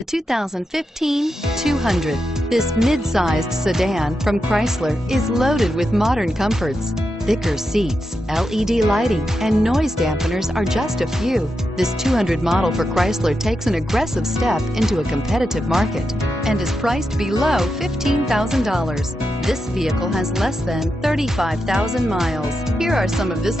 The 2015 200. This mid-sized sedan from Chrysler is loaded with modern comforts. Thicker seats, LED lighting, and noise dampeners are just a few. This 200 model for Chrysler takes an aggressive step into a competitive market and is priced below $15,000. This vehicle has less than 35,000 miles. Here are some of this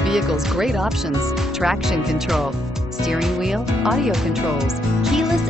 vehicle's great options. Traction control, steering wheel, audio controls, keyless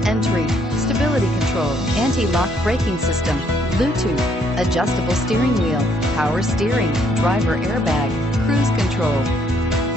control, anti-lock braking system, Bluetooth, adjustable steering wheel, power steering, driver airbag, cruise control.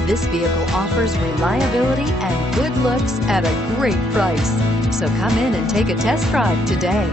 This vehicle offers reliability and good looks at a great price. So come in and take a test drive today.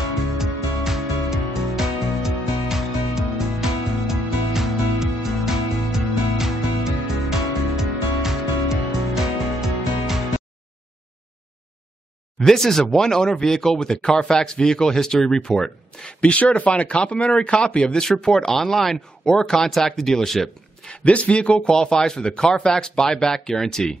This is a one owner vehicle with a Carfax Vehicle History Report. Be sure to find a complimentary copy of this report online or contact the dealership. This vehicle qualifies for the Carfax buyback guarantee.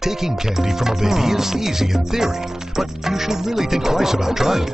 Taking candy from a baby is easy in theory, but you should really think twice about trying it.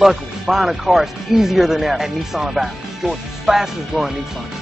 Luckily, buying a car is easier than ever at Nissan of Athens, Georgia's fastest growing Nissan